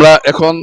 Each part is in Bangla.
আমরা এখন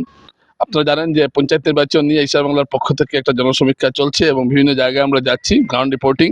আপনারা জানেন যে পঞ্চায়েত নির্বাচন নিয়ে ঈশা বাংলার পক্ষ থেকে একটা জনসমীক্ষা চলছে এবং বিভিন্ন জায়গায় আমরা যাচ্ছি গ্রাউন্ড রিপোর্টিং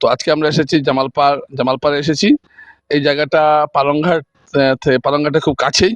তো আজকে আমরা এসেছি জামালপাড়, জামালপাড়ে এসেছি। এই জায়গাটা পালংঘাট পালংঘাটের খুব কাছেই।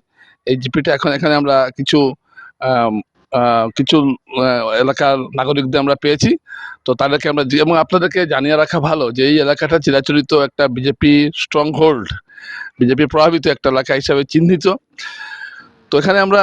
এই জিপিটা এখন এখানে আমরা কিছু কিছু এলাকার নাগরিকদের আমরা পেয়েছি। তো তাদেরকে আমরা এবং আপনাদেরকে জানিয়ে রাখা ভালো যে এই এলাকাটা চিরাচরিত একটা বিজেপি স্ট্রং হোল্ড বিজেপি প্রভাবিত একটা এলাকা হিসাবে চিহ্নিত। তো এখানে আমরা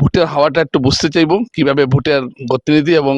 ভোটের হাওয়াটা একটু বুঝতে চাইব কীভাবে ভোটের গতিবিধি এবং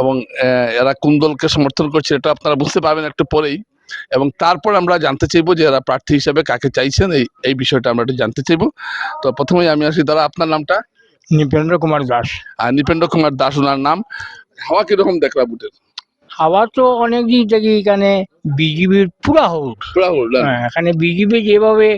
এবং এরা কোন দলকে সমর্থন করছে এটা আপনারা বুঝতে পারবেন একটু পরেই। এবং তারপর আমরা জানতে চাইব যে এরা প্রার্থী হিসাবে কাকে চাইছেন এই এই বিষয়টা আমরা একটু জানতে চাইব। তো প্রথমেই আমি আসি দাদা আপনার নামটা? নৃপেন্দ্র কুমার দাস। আর নৃপেন্দ্র কুমার দাস ওনার নাম? হাওয়া কীরকম দেখলা ভোটের? হাওয়া তো অনেক দিন থেকে এখানে বিজেপির পুরা হোক পুরা hold, হ্যাঁ, এখানে বিজেপি যেভাবে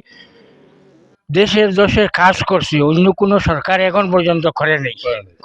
দেশের দশের কাজ করছে অন্য কোনো সরকার এখন পর্যন্ত করে নেই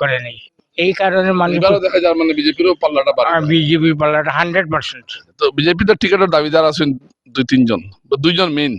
করে নেই। এই কারণে মানুষ এবারও দেখা যায় মানে বিজেপিরও পাল্লাটা বাড়ে। বিজেপি পাল্লাটা হান্ড্রেড পার্সেন্ট তো বিজেপি তো টিকেটের দাবিদার আছেন দুই তিনজন দুইজন মেইন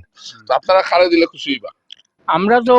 তো আপনারা দিলে খুশি হইবা? আমরা তো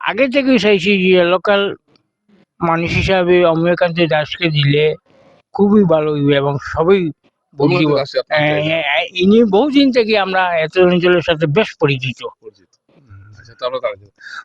আগে থেকেই চাইছি যে লোকাল মানুষ হিসাবে অমিয়কান্তি দাসকে দিলে খুবই ভালো হইবে এবং সবই আছে আপনার জায়গায়। ইনি বহুদিন থেকে আমরা এত অঞ্চলের সাথে বেশ পরিচিত। আচ্ছা তারা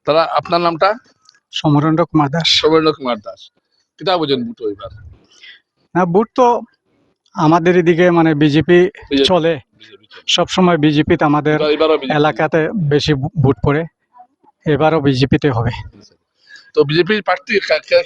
তারা আপনার নামটা? সমরেন্দ্র কুমার দাস। সৌমেন্দ্র কুমার দাস। কিতা বুঝেন বুটো এবার? না ভোট তো আমাদের এদিকে মানে বিজেপি চলে। সব সময় বিজেপিতে আমাদের এলাকাতে বেশি ভোট পড়ে। এবারও বিজেপিতে হবে। তো বিজেপি প্রার্থী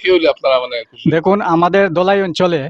কি হইলে আপনারা মানে দেখুন আমাদের দলাই অঞ্চলে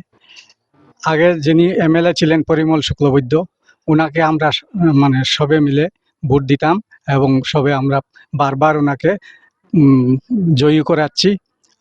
আগে যিনি এমএলএ ছিলেন পরিমল শুক্লবৈদ্য ওনাকে আমরা মানে সবে মিলে ভোট দিতাম। এবং সবে আমরা বারবার ওনাকে জয়ী করাচ্ছি।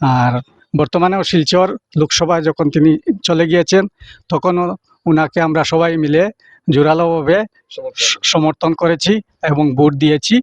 আর বর্তমানেও শিলচর লোকসভায় যখন তিনি চলে গিয়েছেন তখনও ওনাকে আমরা সবাই মিলে জোরালোভাবে সমর্থন করেছি এবং ভোট দিয়েছি।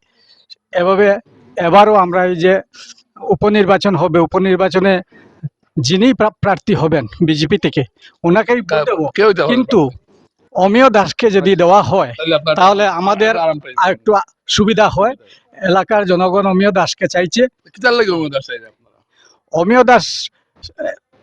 এভাবে এবারও আমরা এই যে উপনির্বাচন হবে উপনির্বাচনে যিনি প্রার্থী হবেন বিজেপি থেকে ওনাকেই কিন্তু অমিয় দাসকে যদি দেওয়া হয় তাহলে আমাদের আর একটু সুবিধা হয়। এলাকার জনগণ অমিয় দাসকে চাইছে। অমিয় দাস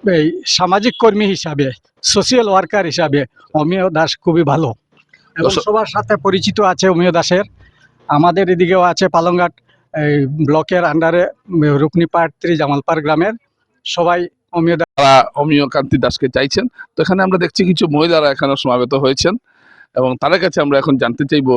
এই সামাজিক কর্মী হিসাবে সোশিয়াল ওয়ার্কার হিসাবে অমিয় দাস খুবই ভালো। সবার সাথে পরিচিত আছে অমিয় দাসের। আমাদের এদিকেও আছে পালংঘাট এই ব্লকের আন্ডারে রুকনি পাটত্রি জামালপাড় গ্রামের। সবাই অমিয় দাস তারা অমিয় কান্তি দাসকে চাইছেন। তো এখানে আমরা দেখছি কিছু মহিলারা এখানে সমাবেত হয়েছেন এবং তাদের কাছে আমরা এখন জানতে চাইব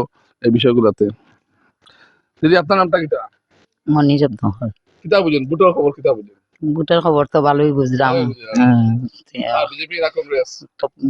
এই বিষয়গুলোতে। দিদি আপনার নামটা কিতা মনিরত কিতা বুঝেন? বুটোর খবর কিতা বুঝেন? বুটের খবর তো ভালোই বুঝলাম। হ্যাঁ, বিজেপি এরকম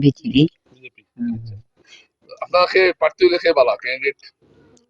বিজেপি। আপনাকে প্রার্থী খেয়ে ভালো ক্যান্ডিডেট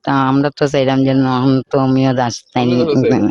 তা আমরা তো চাইলাম যে নন তো আমিও দাস তাই।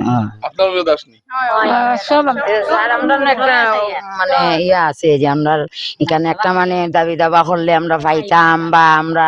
হ্যাঁ। আমরা একটা মানে ইয়ে আছে যে আমরা এখানে একটা মানে দাবি দাবা করলে আমরা পাইতাম বা আমরা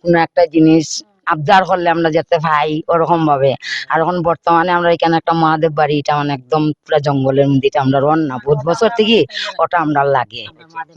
কোনো একটা জিনিস আবদার করলে আমরা যেতে পাই ওরকম ভাবে। আর এখন বর্তমানে আমরা এখানে একটা মহাদেব বাড়ি এটা মানে একদম পুরো জঙ্গলের মধ্যে এটা আমরা রন না। বহুত বছর থেকে ওটা আমরা লাগে।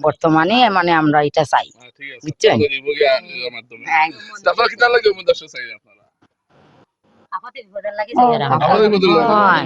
বর্তমানে মানে আমরা এটা চাই। হ্যাঁ, বুঝছেন? হয়,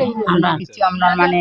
আমরা মানে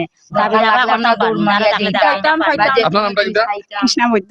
কিতা কৃষ্ণা বৈদ্য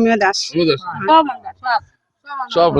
ইয়ে দাস। দাস। সব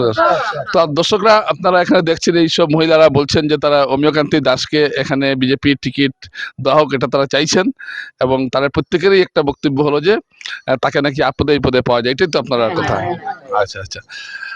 তো দর্শকরা আপনারা এখানে দেখছেন এই সব মহিলারা বলছেন যে তারা অমিয়কান্তি দাসকে এখানে বিজেপির টিকিট দেওয়া হোক এটা তারা চাইছেন এবং তাদের প্রত্যেকেরই একটা বক্তব্য হলো যে তাকে নাকি আপদে বিপদে পাওয়া যায়। এটাই তো আপনারা কথা। আচ্ছা আচ্ছা। আহ,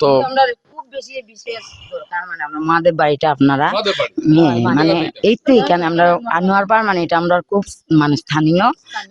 তো মানে মাদের বাড়িটা আপনারা মানে এই তো এখানে আমরা আনোয়ার পাড় মানে এটা আমরা খুব মানে স্থানীয়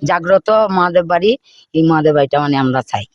জাগ্রত মহাদেব বাড়ি এই মহাদেব বাড়িটা মানে আমরা চাই।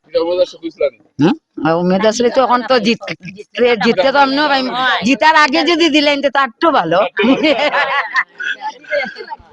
উমেদ আসলে তো এখন তো জিত জিততে তো আমিও জিতার আগে যদি দিলেন তো তার তো ভালো।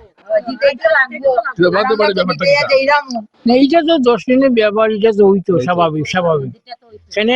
এইটা তো দশ দিনের ব্যাপার এটা তো হইতো স্বাভাবিক স্বাভাবিক। এখানে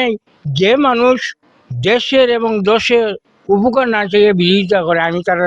যে মানুষ দেশের এবং দশের উপকার না চেয়ে বিরোধিতা করে আমি তার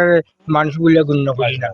মানুষগুলো গণ্য করি না।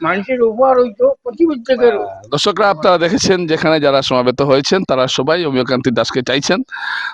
মানুষের উপহার হইতো প্রতিবন্ধকের দর্শকরা আপনারা দেখেছেন যেখানে যারা সমাবেত হয়েছেন তারা সবাই অমিয়কান্তি দাসকে চাইছেন।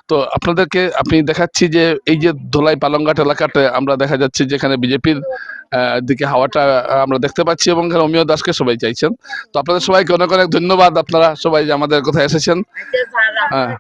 তো আপনাদেরকে আপনি দেখাচ্ছি যে এই যে ধোলাই পালংঘাট এলাকাতে আমরা দেখা যাচ্ছে যেখানে বিজেপির দিকে হাওয়াটা আমরা দেখতে পাচ্ছি এবং অমিয় দাসকে সবাই চাইছেন। তো আপনাদের সবাইকে অনেক অনেক ধন্যবাদ। আপনারা সবাই যে আমাদের কোথায় এসেছেন। হ্যাঁ।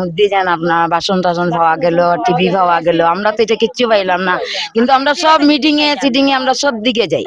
মধ্যে যেন আপনার বাসন টাসন পাওয়া গেল টিভি পাওয়া গেল। আমরা তো এটা কিচ্ছু পাইলাম না। কিন্তু আমরা সব মিটিং এ সিটিং এ আমরা সব দিকে যাই।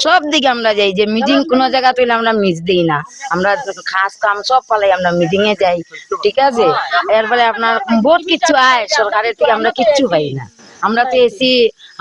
সব দিকে আমরা যাই। যে মিটিং কোন জায়গা তুলে আমরা মিস দিই না। আমরা খাস কাম সব পালাই আমরা মিটিং এ যাই। ঠিক আছে? এরপরে আপনার বহুত কিচ্ছু আয়। সরকারের থেকে আমরা কিচ্ছু পাই না। আমরা তো এসি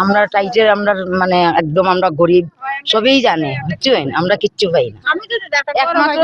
আমরা টাইটের আমরা মানে একদম আমরা গরিব সবই জানে বুঝছেন আমরা কিচ্ছু পাই না। একমাত্র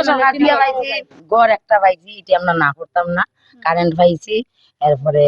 পাইছি গড় একটা পাইছি এটা আমরা না করতাম না কারেন্ট পাইছি এরপরে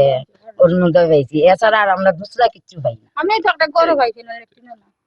অরুণোদয় পাইছি এছাড়া আর আমরা দুসরা কিচ্ছু পাই না। আমি তো একটা গরু পাইছি না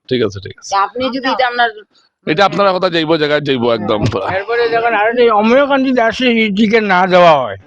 ঠিক আছে ঠিক আছে। আপনি যদি এটা আপনার এটা আপনারা কথা যাইবো জায়গায় যাইবো একদম। এরপরে যখন আর এই অমিয়কান্তি দাসের দিকে না দেওয়া হয়।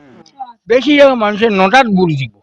বেশি জায়গা মানুষের নটাত বুল দিব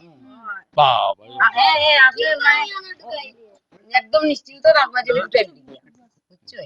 বাবা, হ্যাঁ, হ্যাঁ, আপনি মানে একদম নিশ্চিন্ত রাখবা যে পেট দিয়ে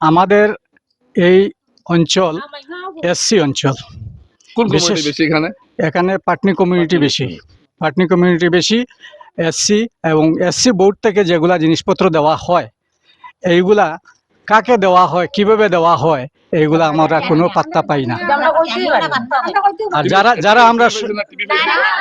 আমাদের এই অঞ্চল এসসি অঞ্চল। কোন বিশেষ- বেশি এখানে? এখানে পাটনি কমিউনিটি বেশি। পাটনি কমিউনিটি বেশি এসসি এবং এসসি বোর্ড থেকে যেগুলা জিনিসপত্র দেওয়া হয় এইগুলা কাকে দেওয়া হয় কীভাবে দেওয়া হয় এইগুলা আমরা কোনো পাত্তা পাই না। আর যারা যারা আমরা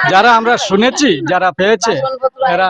যারা আমরা শুনেছি যারা পেয়েছে এরা।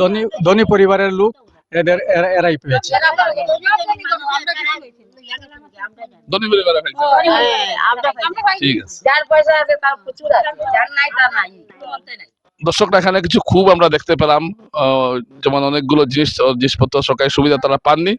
ধনী ধনী পরিবারের লোক এদের এরা- এরাই পেয়েছে ধনী পরিবারে খাইছে। হ্যাঁ। ঠিক আছে যার পয়সা আছে তার প্রচুর আছে যার নাই তার নাই দর্শকরা এখানে কিছু খুব আমরা দেখতে পেলাম যেমন অনেকগুলো জিনিস জিনিসপত্র, সরকারি সুবিধা তারা পাননি।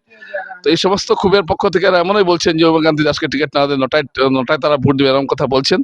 তো এই সমস্ত খুবের পক্ষ থেকে এমনই বলছেন যে গান্ধী দাসকে টিকিট না দিয়ে নটায় নটায় তারা ভোট দেবে, এরকম কথা বলছেন।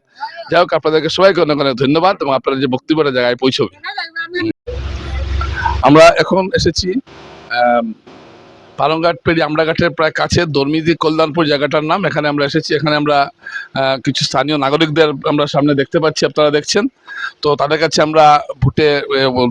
যাই হোক, আপনাদেরকে সবাইকে অনেক অনেক ধন্যবাদ এবং আপনারা যে বক্তব্যের জায়গায় পৌঁছবে। আমরা এখন এসেছি পালংঘাট পেরিয়ে আমরাঘাটের প্রায় কাছে দর্মিদি কল্যাণপুর জায়গাটার নাম। এখানে আমরা এসেছি, এখানে আমরা কিছু স্থানীয় নাগরিকদের আমরা সামনে দেখতে পাচ্ছি, আপনারা দেখছেন। তো তাদের কাছে আমরা ভোটে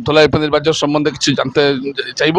ধলাই নির্বাচন সম্বন্ধে কিছু জানতে চাইব।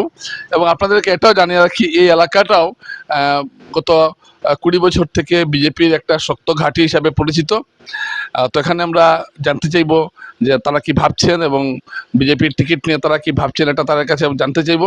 এবং আপনাদেরকে এটাও জানিয়ে রাখি, এই এলাকাটাও গত কুড়ি বছর থেকে বিজেপির একটা শক্ত ঘাঁটি হিসাবে পরিচিত। তো এখানে আমরা জানতে চাইব যে তারা কি ভাবছেন এবং বিজেপির টিকিট নিয়ে তারা কি ভাবছেন, এটা তাদের কাছে জানতে চাইব।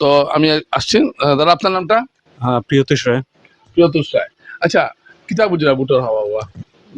তো আমি আসছি। দাদা আপনার নামটা? হ্যাঁ প্রিয়তোষ রায়। প্রিয়তোষ রায়। আচ্ছা কিতা বুঝরা ভোটার হাওয়া হওয়া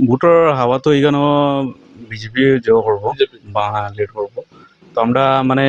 ভোটৰ হাৱা তো এইখানো বিজেপি জয় করব বা লিড করব। তো আমরা মানে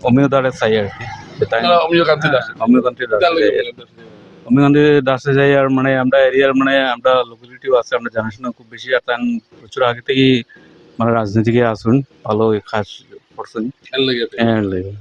অমিয় দারে চাই আর কি যে তাই অমিয় কান্তি দাস যাই আর মানে আমরা এরিয়ার মানে আমরা লোকালিটিও আছে আমরা জানাশোনা খুব বেশি আর তান প্রচুর আগে থেকেই মানে রাজনীতিকে আসুন ভালো খাস করছেন। লাগে।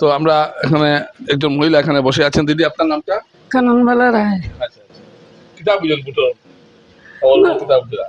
তো আমরা এখানে একজন মহিলা এখানে বসে আছেন। দিদি আপনার নামটা? কাননবালা রায়। আচ্ছা আচ্ছা। কিতাব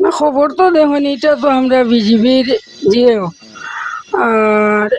না খবর তো দেখুন এটা তো আমরা বিজেপির যে আর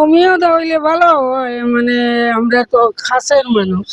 অমিও হইলে ভালো হয় মানে আমরা তো খাসের মানুষ।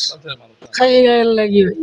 খাইয়ার লাগি হয়।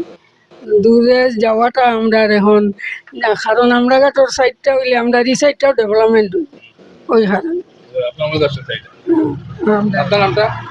দূরে যাওয়াটা আমরা এখন কারণ আমরা ঘাটর সাইডটা হইলে আমরা এই সাইডটাও ডেভেলপমেন্ট হই। ওই কারণে।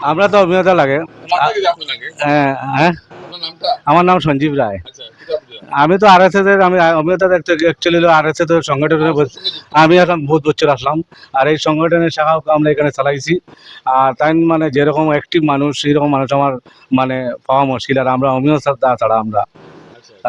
আমরা তো অমিয়তা লাগে। হ্যাঁ, হ্যাঁ। আমার নাম সঞ্জীব রায়। আচ্ছা আমি তো আর এস এস এর আমি অমিয়তা অ্যাকচুয়ালি আর এস এর সংগঠনের আমি এখন বহুত বছর আসলাম। আর এই সংগঠনের শাখাও আমরা এখানে চালাইছি। আর তাই মানে যেরকম অ্যাক্টিভ মানুষ সেই রকম মানুষ আমার মানে পাওয়া মুশকিল। আর আমরা দা ছাড়া আমরা।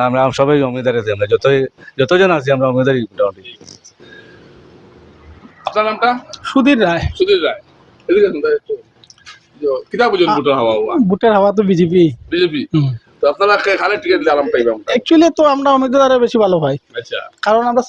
আমরা সবাই অমিয়দার আছি আমরা যতই যতজন আছি আমরা অমিয়দারই মোটামুটি আপনার নামটা? সুধীর রায়। সুধীর রায়। বুঝুন বুটের হাওয়া বুটের হাওয়া তো বিজেপি। বিজেপি? আচ্ছা। কারণ আমরা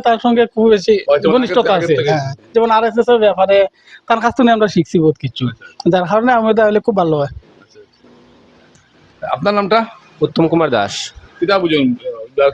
তার সঙ্গে খুব বেশি ঘনিষ্ঠতা আছে। হ্যাঁ। যেমন আর এস এস এর ব্যাপারে তার কাছ থেকে আমরা শিখছি কিছু। আচ্ছা, আচ্ছা। যার কারণে অমিত হলে খুব ভালো হয় আপনার নামটা? উত্তম কুমার দাস। কিতা বুঝুন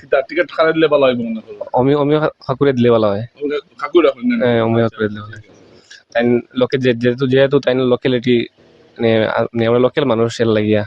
কিতা টিকিট খালে দিলে ভালো হইব মনে করো। অমি অমি ঠাকুরে দিলে ভালো হয়। ঠাকুর হ্যাঁ, অমিয় ঠাকুরে দিলে ভালো হয়। তাই লোকে যেহেতু যেহেতু তাই লোকালিটি মানে আমরা লোকাল মানুষ এর লাগিয়া।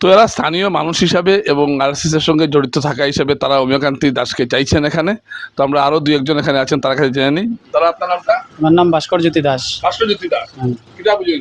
তো এরা স্থানীয় মানুষ হিসাবে এবং আরএসএস এর সঙ্গে জড়িত থাকা হিসাবে তারা অমিয়কান্তি দাসকে চাইছেন এখানে। তো আমরা আরও দুই একজন এখানে আছেন তার কাছে জেনে নিই। তারা আপনার নামটা? আমার নাম ভাস্কর জ্যোতি দাস। ভাস্করজ্যোতি দাস। কিতা বুঝেন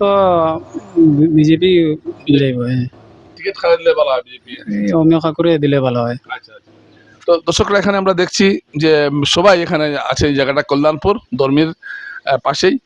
তো বিজেপি টিকিট খাওয়া দিলে ভালো হয় বিজেপি অমিয় কাকুরে দিলে ভালো হয়। আচ্ছা আচ্ছা। তো দর্শকরা এখানে আমরা দেখছি যে সবাই এখানে আছে এই জায়গাটা কল্যাণপুর ধর্মীর পাশেই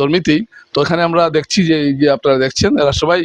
ধর্মীতেই তো এখানে আমরা দেখছি যে এই যে আপনারা দেখছেন এরা সবাই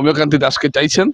অমিয়কান্তি দাসকে চাইছেন।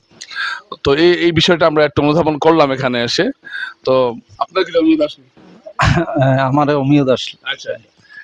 তো এই এই বিষয়টা আমরা একটু অনুধাবন করলাম এখানে এসে। তো আপনার কি অমিয় দাস? আমার অমিয় দাস। আচ্ছা।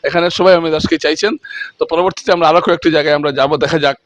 এখানে সবাই অমিয় দাসকে চাইছেন। তো পরবর্তীতে আমরা আরও কয়েকটি জায়গায় আমরা যাব, দেখা যাক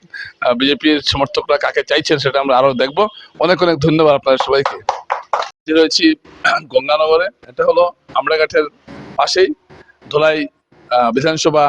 বিজেপির সমর্থকরা কাকে চাইছেন সেটা আমরা আরও দেখব। অনেক অনেক ধন্যবাদ আপনাদের সবাইকে। রয়েছি গঙ্গানগরে, এটা হলো আমরাঘাটের পাশেই ধলাই বিধানসভা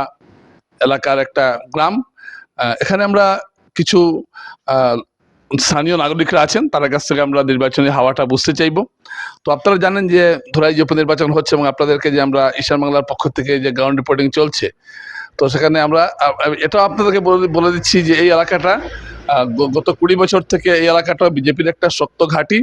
এলাকার একটা গ্রাম। এখানে আমরা কিছু স্থানীয় নাগরিকরা আছেন তার কাছ থেকে আমরা নির্বাচনী হাওয়াটা বুঝতে চাইব। তো আপনারা জানেন যে ধরাই যে উপনির্বাচন হচ্ছে এবং আপনাদেরকে যে আমরা ঈশান বাংলার পক্ষ থেকে যে গ্রাউন্ড রিপোর্টিং চলছে, তো সেখানে আমরা এটাও আপনাদেরকে বলে দিচ্ছি যে এই এলাকাটা গত কুড়ি বছর থেকে এই এলাকাটা বিজেপির একটা শক্ত ঘাঁটি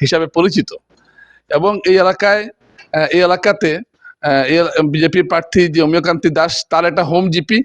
হিসাবে পরিচিত। এবং এই এলাকায় এই এলাকাতে বিজেপির প্রার্থী যে অমিয়কান্তি দাস, তার একটা হোম জিপি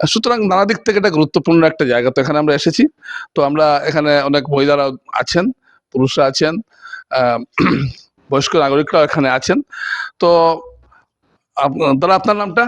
সুতরাং নানা দিক থেকে এটা গুরুত্বপূর্ণ একটা জায়গা। তো এখানে আমরা এসেছি। তো আমরা এখানে অনেক মহিলারা আছেন পুরুষরা আছেন বয়স্ক নাগরিকরাও এখানে আছেন। তো দাদা আপনার নামটা?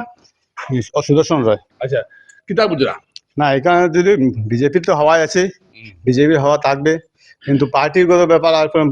সুদর্শন রায়। আচ্ছা কিতা গুজরা। না এখানে যদি বিজেপির তো হাওয়াই আছে বিজেপির হওয়া থাকবে কিন্তু পার্টিগত ব্যাপার আর কোনো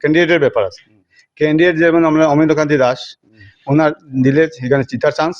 ক্যান্ডিডেটের ব্যাপার আছে। ক্যান্ডিডেট যেমন আমরা অমিন্দ্রকান্তি দাস ওনার দিলে এখানে জিতার চান্স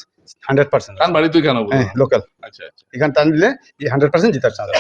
হান্ড্রেড পার্সেন্ট তুই কেন হ্যাঁ লোকাল আচ্ছা আচ্ছা। এখানে টান দিলে হান্ড্রেড পার্সেন্ট জিতার চান্স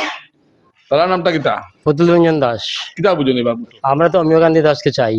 তার নামটা কিতা প্রতুল রঞ্জন দাস। কিতা বুঝুন এবার আমরা তো অমিয় গান্ধী দাসকে চাই।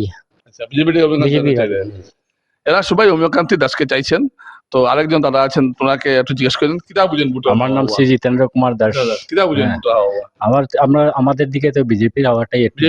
আচ্ছা বিজেপি বিজেপি এরা সবাই অমিয়কান্তি দাসকে চাইছেন। তো আরেকজন দাদা আছেন ওনাকে একটু জিজ্ঞেস করেন কিতা বুঝেন বুটো? আমার নাম শ্রী জিতেন্দ্র কুমার দাস। কিতা বুঝেন হ্যাঁ। বুটো আমার আমরা আমাদের দিকে তো বিজেপির হাওয়াটাই একটু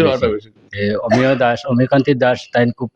অমিয় দাস অমিয়কান্তি দাস তাই খুব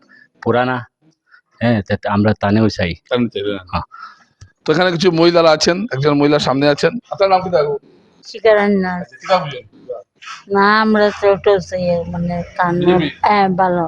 পুরানা। হ্যাঁ আমরা তানেও চাই। হ্যাঁ। তো এখানে কিছু মহিলারা আছেন একজন মহিলা সামনে আছেন। আপনার নাম কি শিকারান না। কিতা বুঝেন না আমরা তো সেই মানে কান্না? হ্যাঁ ভালো।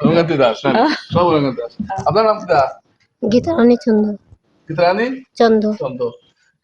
আমরা কিন্তু অমিয়কান্তি দাস গীতারানী চন্দ্র আপনার নাম গীতারানী চন্দ্র। চন্দ্র। চন্দ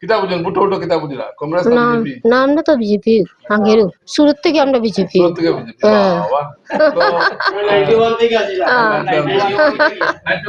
কিতা বুঝেন বুটো বুটো কিতা বুঝিলা কংগ্রেস না না বিজেপি? না আমরা তো বিজেপি আগেরও। শুরুর থেকে আমরা বিজেপি। সুরত থেকে বিজেপি। হ্যাঁ।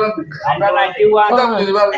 তো কিতা বুঝেন এবার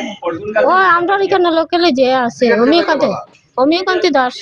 ও আমরা এখানে লোকালে যে আছে অমিয়কান্তি অমিয়কান্তি দাস।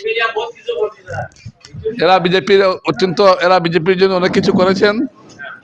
এরা বিজেপির অত্যন্ত এরা বিজেপির জন্য অনেক কিছু করেছেন।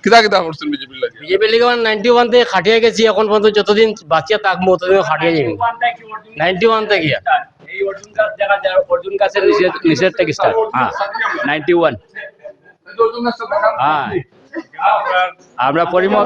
কিতা কিতা করছেন বিজেপির লাগে বিজেপি লিগে নাইনটি ওয়ান থেকে খাটিয়ে গেছি এখন পর্যন্ত যতদিন বাঁচিয়ে থাকব ততদিন খাটিয়ে যাব নাইনটি ওয়ান থেকে এই অর্জুন গাছ জায়গা যারা অর্জুন গাছের নিষেধ নিষেধ থেকে স্টার্ট হ্যাঁ নাইনটি ওয়ান হ্যাঁ। আমরা পরিমল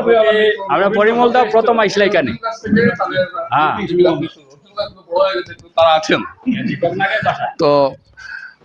আমরা পরিমল দা প্রথম আইসলা এখানে। হ্যাঁ। তারা আছেন তো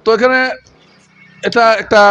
তো এখানে এটা একটা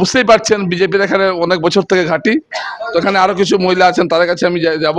বুঝতেই পারছেন বিজেপির এখানে অনেক বছর থেকে ঘাঁটি। তো এখানে আরও কিছু মহিলা আছেন তাদের কাছে আমি যাব।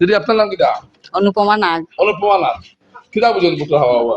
দিদি আপনার নাম কিটা? অনুপমা নাগ। অনুপমা নাথ কিটা বুঝেন বুটো হাওয়া হাওয়া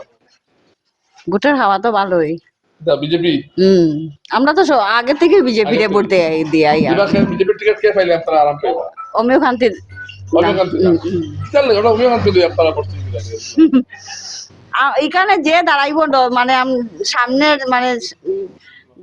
ভোটের হাওয়া তো ভালোই। বিজেপি? হম আমরা তো আগে থেকে বিজেপি রে ভোট দিয়ে দিয়ে এবার বিজেপির টিকিট কে পাইলে আপনারা আরাম পাইবা? অমিয়কান্তি অমিয়কান্তি দাস চল ওটা অমিয়কান্তি দিয়ে আপনারা কি লাগে এখানে যে দাঁড়াইব ড- মানে সামনের মানে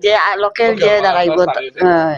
যে লোকের যে দাঁড়াইব হ্যাঁ।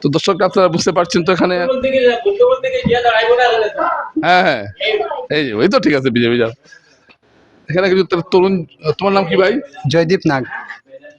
তো দর্শকরা আপনারা বুঝতে পারছেন তো এখানে হ্যাঁ হ্যাঁ। এই যে, ওই তো ঠিক আছে বিজেপি যাও এখানে কিছু তরুণ তোমার নাম কি ভাই? জয়দীপ নাগ।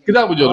কিনা বুঝো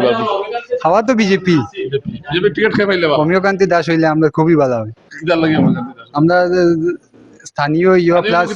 হাওয়া তো বিজেপি। বিজেপি। টিকিট খেয়ে পাইলে অমিয়কান্তি দাস হইলে আমরা খুবই ভালো হয়। কিনা লাগে আমার কাছে? আমরা স্থানীয় ইয়ে প্লাস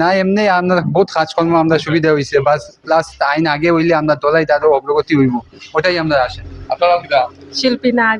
না এমনি আমরা বহুত কাজকর্ম আমরা সুবিধা হয়েছে বাস প্লাস আইন আগে হইলে আমরা দলাই তারও অগ্রগতি হইব। ওটাই আমরা আসে আপনার শিল্পী নাগ।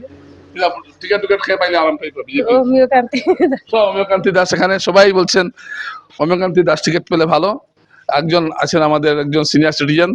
টিকিট টিকিট খেয়ে পাইলে আরাম পাইবে বিজেপি অমিয়কান্তি দাস এখানে সবাই বলছেন অমিয়কান্তি দাস টিকিট পেলে ভালো। একজন আছেন আমাদের একজন সিনিয়র সিটিজেন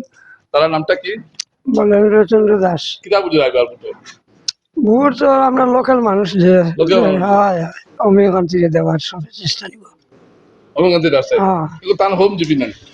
তার নামটা কি? বলেন্দ্র চন্দ্র দাস। কিনা বুঝে রাখবে আর বুঝো? ভোট তো আমরা লোকাল মানুষ যে। হয় অমিয়কান্তিকে দেওয়ার সব চেষ্টা নিব। অমিয়কান্তি দাস হ্যাঁ।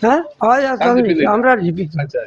হ্যাঁ হয়? আমরা আচ্ছা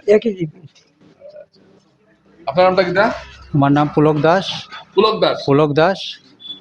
আমার নাম পুলক দাস। পুলক দাস। পুলক দাস।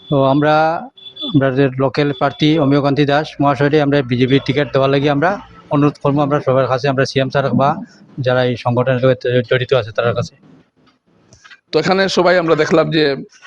তো আমরা আমাদের লোকাল প্রার্থী অমিয়কান্তি দাস মহাশয়কে আমরা বিজেপির টিকিট দেওয়ার লাগি আমরা। অনুরোধ করব আমরা সবার কাছে আমরা সিএম স্যার বা যারা এই সংগঠনের সঙ্গে জড়িত আছে তার কাছে। তো এখানে সবাই আমরা দেখলাম যে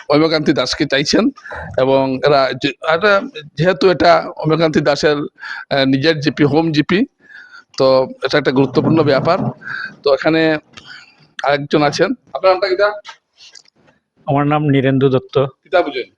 অমিয়কান্তি দাসকে চাইছেন এবং এরা এটা যেহেতু এটা অমিয়কান্তি দাসের নিজের জিপি হোম জিপি তো এটা একটা গুরুত্বপূর্ণ ব্যাপার। তো এখানে আরেকজন আছেন। আপনার নামটা কিতা আমার নাম নীরেন্দু দত্ত। কিতা বুঝেন?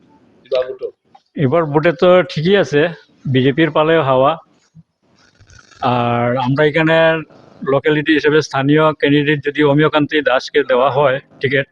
এবার ভোটে তো ঠিকই আছে বিজেপির পালে হাওয়া। আর আমরা এখানে লোকালিটি হিসেবে স্থানীয় ক্যান্ডিডেট যদি অমিয়কান্তি দাসকে দেওয়া হয় টিকিট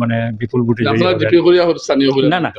মানে বিপুল না, না।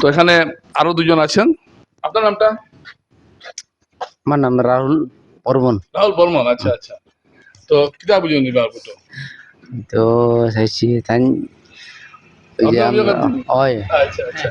তো এখানে আরও দুজন আছেন। আপনার নামটা? আমার নাম রাহুল বর্মন। রাহুল বর্মন আচ্ছা আচ্ছা। তো কিতা বুঝেন তো চাইছি তাই আচ্ছা আচ্ছা।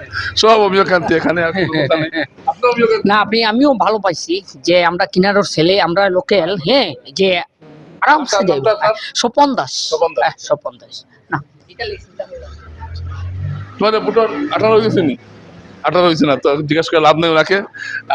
না আপনি আমিও ভালো পাইছি যে আমরা কিনারোর ছেলে আমরা লোকাল হ্যাঁ যে আরামসে আপনার যাই স্বপন দাস। স্বপন দাস। হ্যাঁ, দাস। না। তোমাদের বুটোর আঠারো হয়েছে নি? আঠারো হয়েছে না তো জিজ্ঞেস করে লাভ নেই ওনাকে।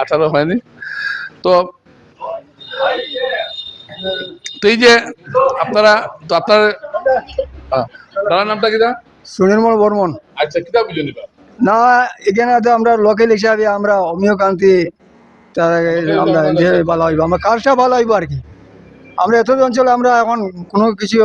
আঠারো হয়নি। তো তো এই যে আপনারা তো আপনার দাদার নামটা কিটা সুনির্মল বর্মন। আচ্ছা কিতা বুঝুন এবার না এখানে তো আমরা লোকাল হিসাবে আমরা অমিয়কান্তি আমরা ভালো হইব আমরা কাজটা ভালো হইব আর কি। আমরা এত অঞ্চলে আমরা এখন কোনো কিছু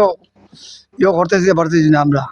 ইয়ে করতেছি পারতেছি না আমরা।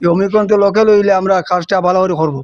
এই অমিয়কান্তি লোকাল হইলে আমরা কাজটা ভালো করে করব।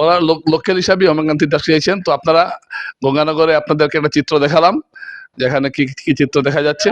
ওরা লোকেল হিসাবে অমরকান্তি দাস চেয়েছেন তো আপনারা গঙ্গানগরে আপনাদেরকে একটা চিত্র দেখালাম যেখানে কি কি চিত্র দেখা যাচ্ছে।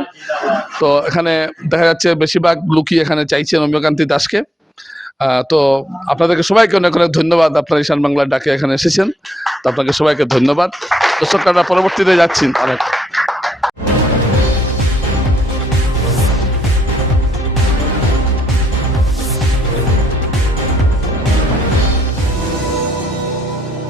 তো এখানে দেখা যাচ্ছে বেশিরভাগ লোকই এখানে চাইছেন অমিয়কান্তি দাসকে তো আপনাদেরকে সবাইকে অনেক অনেক ধন্যবাদ। আপনারা ঈশান বাংলার ডাকে এখানে এসেছেন। তো আপনাকে সবাইকে ধন্যবাদ। দর্শকরা পরবর্তীতে যাচ্ছেন অনেক।